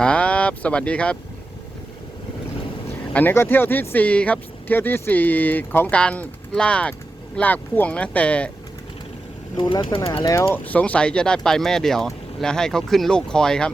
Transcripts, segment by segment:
ครับ สวัสดีครับ อันนี้ก็เที่ยวที่ 4 ครับ เที่ยวทีสี่ 4 ของการลากลากพ่วงนะ แต่ดูลักษณะแล้วสงสัยจะได้ไปแม่เดี่ยว แล้วให้เขาขึ้นลูกคอยครับ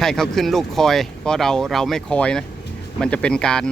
ให้เขาขึ้นลูกคอย เพราะเราเราไม่คอยนะ มันจะเป็นการ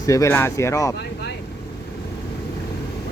เสียเวลาเสียรอบ ไปไปไปทักทัก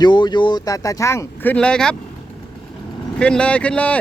อยู่อยู่ตาตาช่างขึ้นเลยครับ ขึ้นเลยขึ้นเลย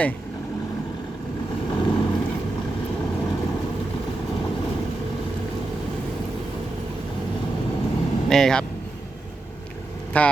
นี่ครับ ถ้า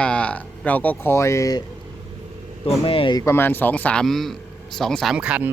เราก็คอยตัวแม่อีกประมาณสองสามสองสามคัน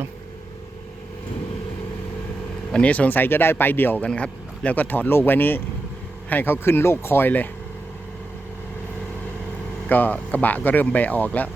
วันนี้สงสัยจะได้ไปเดี่ยวกันครับ แล้วก็ถอดลูกไว้นี้ ให้เขาขึ้นลูกคอยเลย ก็กระบะก็เริ่มแบะออกแล้ว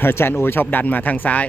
อาจารย์โอชอบดันมาทางซ้าย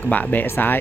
กระบะแบะซ้าย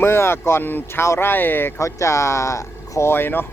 เมื่อก่อนชาวไร่เขาจะคอยเนาะ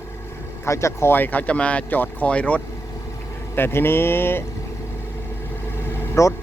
เขาจะคอยเขาจะมาจอดคอยรถ แต่ทีนี้ รถ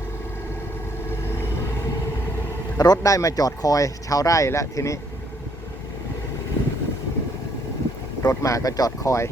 รถได้มาจอดคอยชาวไร่แล้วทีนี้ รถมาก็จอดคอย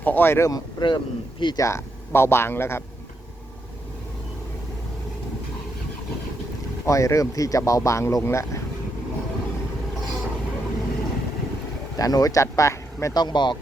เพราะอ้อยเริ่มเริ่มที่จะเบาบางแล้วครับ อ้อยเริ่มที่จะเบาบางลงแล้วจาหนูจัดไป ไม่ต้องบอก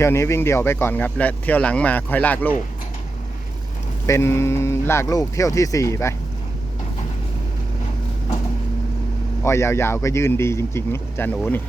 เที่ยวนี้วิ่งเดียวไปก่อนครับ และเที่ยวหลังมาค่อยลากลูก เป็นลากลูกเที่ยวที่สี่ไปอ้อยยาวๆก็ยืนดีจริงๆนี่จาหนูนี่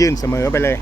ยื่นเสมอไปเลย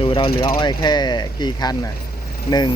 ดูเราเหลืออ้อยแค่กี่คันน่ะหนึ่ง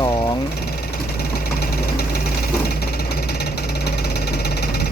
สอง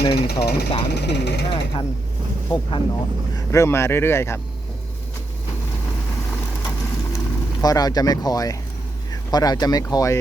หนึ่งสองสามสี่ห้าคันหกคันเนาะเริ่มมาเรื่อยๆครับเพราะเราจะไม่คอย เพราะเราจะไม่คอย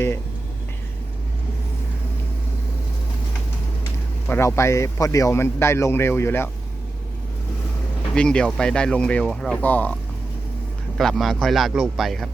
เราไปเพราะเดียวมันได้ลงเร็วอยู่แล้ว วิ่งเดียวไปได้ลงเร็ว เราก็ กลับมาค่อยลากลูกไปครับ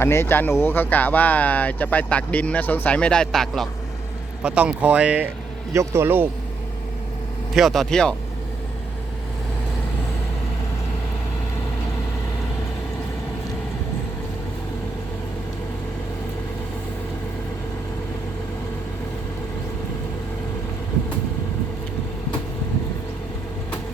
วันนี้จาหนูเขากะว่าจะไปตักดินนะสงสัยไม่ได้ตักหรอกเพราะต้องคอยยกตัวลูก เที่ยวต่อเที่ยว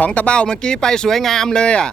ของตะเบ้าเมื่อกี้ไปสวยงามเลยอะ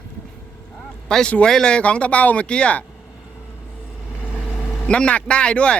ไปสวยเลยของตะเบ้าเมื่อกี้อะ น้ำหนักได้ด้วย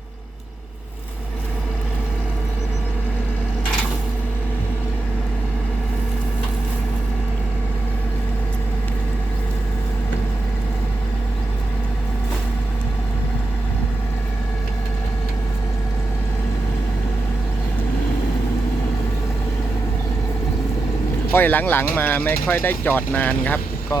อ้อยหลังๆมาไม่ค่อยได้จอดนานครับ ก็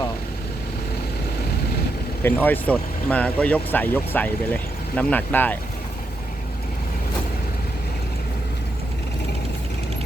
เป็นอ้อยสดมาก็ยกใส่ยกใส่ไปเลย น้ำหนักได้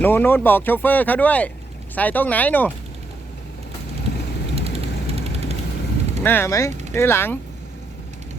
นูนูนบอกโชเฟอร์เขาด้วย ใส่ตรงไหนหนูหน้าไหมหรือหลัง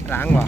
หลังบ่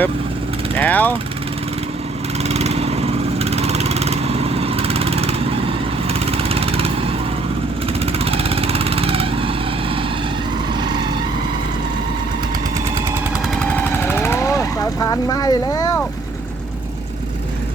ปึ๊บแล้วโอ้สายพานไหม้แล้ว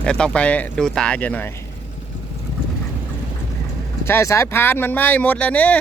เอ้ยต้องไปดูตาแกหน่อย ใช่สายพานมันไหม้หมดแล้วนี่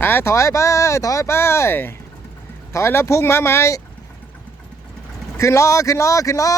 ไอ้ถอยไป ถอยไป ถอยแล้วพุ่งมาใหม่ ขึ้นล้อ ขึ้นล้อ ขึ้นล้อ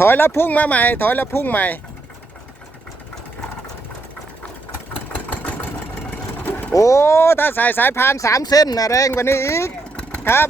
ถอยแล้วพุ่งมาใหม่ ถอยแล้วพุ่งใหม่ โอ้ ถ้าใส่สายพานสามเส้นนะแรงกว่านี้อีก ครับ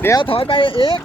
เดี๋ยวถอยไปอีก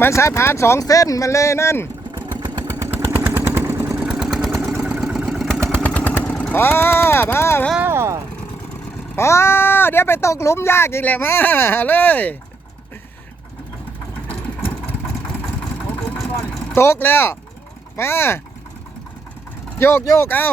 มันสายพานสองเส้นมันเลยนั่นพอพอพอพอเดี๋ยวไปตกหลุมยากอีกแหละมาเลยตกแล้ว มาโยกโยกเอา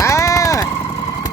ตา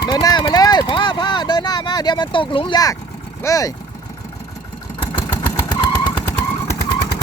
เดินหน้ามาเลยพ่อพ่อเดินหน้ามา เดี๋ยวมันตกหลุมยาก เลย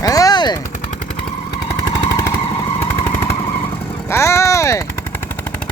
เอ้ยไป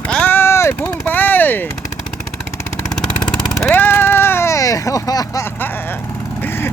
ไป พุ่งไปไปเลย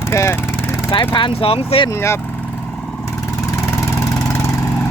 แค่สายพานสองเส้นครับ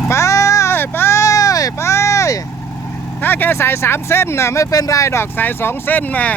ไป ไป ไป ถ้าแกใส่สามเส้นนะไม่เป็นไรดอกใส่สองเส้นมา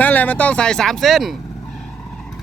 นั่นแหละมันต้องใส่สามเส้น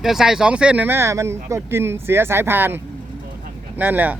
จะใส่สองเส้นเห็นไหมมันก็กินเสียสายพาน นั่นแหละ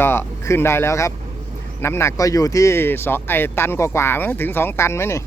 ก็ขึ้นได้แล้วครับ น้ำหนักก็อยู่ที่สองไอตันกว่าๆถึงสองตันไหมนี่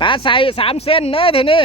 ตาใส่สามเส้นเนอะทีนี้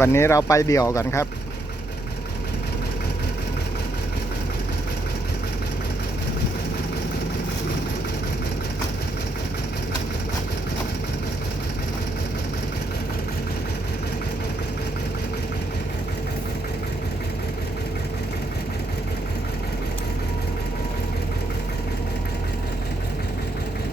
วันนี้เราไปเดี่ยวก่อนครับ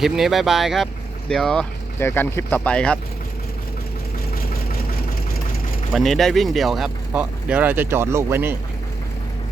คลิปนี้บายบายครับ เดี๋ยวเจอกันคลิปต่อไปครับ วันนี้ได้วิ่งเดี่ยวครับ เพราะเดี๋ยวเราจะจอดลูกไว้นี่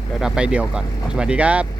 เดี๋ยวเราไปเดี่ยวก่อน สวัสดีครับ